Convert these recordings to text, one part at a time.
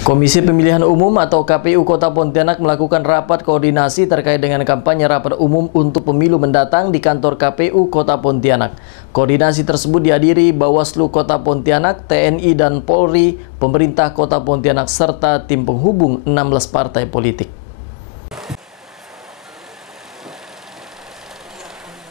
Komisi Pemilihan Umum atau KPU Kota Pontianak melakukan rapat koordinasi terkait dengan kampanye rapat umum untuk pemilu mendatang di kantor KPU Kota Pontianak. Koordinasi tersebut dihadiri Bawaslu Kota Pontianak, TNI dan Polri, pemerintah Kota Pontianak serta tim penghubung 16 partai politik.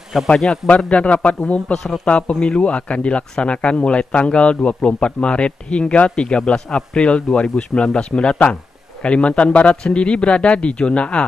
Kampanye akbar dan rapat umum peserta pemilu akan dilaksanakan mulai tanggal 24 Maret hingga 13 April 2019 mendatang. Kalimantan Barat sendiri berada di zona A.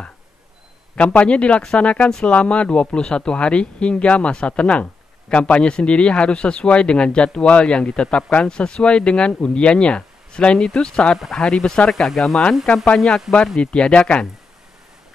Kampanye dilaksanakan selama 21 hari hingga masa tenang. Kampanye sendiri harus sesuai dengan jadwal yang ditetapkan sesuai dengan undiannya. Selain itu, saat hari besar keagamaan, kampanye akbar ditiadakan.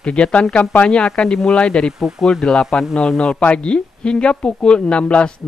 Kegiatan kampanye akan dimulai dari pukul 8.00 pagi hingga pukul 16.00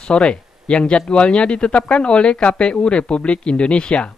sore yang jadwalnya ditetapkan oleh KPU Republik Indonesia.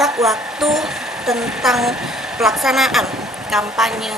Waktu tentang pelaksanaan kampanye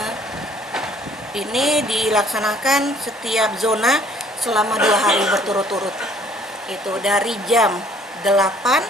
ini dilaksanakan setiap zona selama dua hari berturut-turut. Itu dari jam 8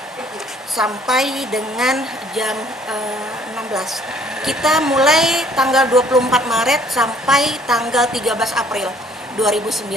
sampai dengan jam uh, eh, 16. Kita mulai tanggal 24 Maret sampai tanggal 13 April 2019.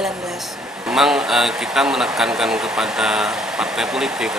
Memang uh, kita menekankan kepada partai politik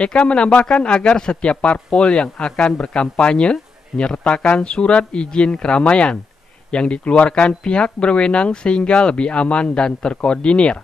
Eka menambahkan agar setiap parpol yang akan berkampanye menyertakan surat izin keramaian yang dikeluarkan pihak berwenang sehingga lebih aman dan terkoordinir.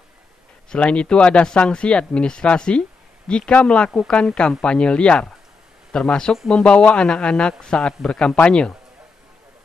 Selain itu ada sanksi administrasi jika melakukan kampanye liar, termasuk membawa anak-anak saat berkampanye.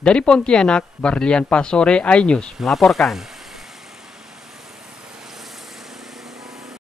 Dari Pontianak, Barlian Pasore, iNews melaporkan.